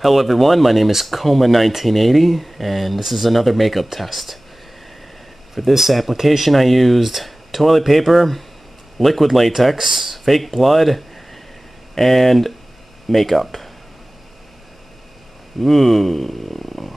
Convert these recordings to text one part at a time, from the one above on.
Hello everyone, my name is Coma1980 and this is another makeup test. For this application I used toilet paper, liquid latex, fake blood, and makeup. Ooh.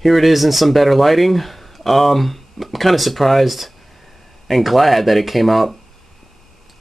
Here it is in some better lighting. Um, I'm kind of surprised and glad that it came out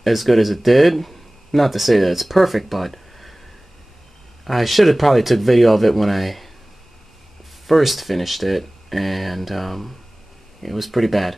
as good as it did. Not to say that it's perfect, but I should have probably took video of it when I first finished it, and um, it was pretty bad.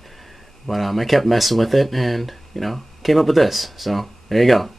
But um, I kept messing with it, and you know, came up with this. So there you go.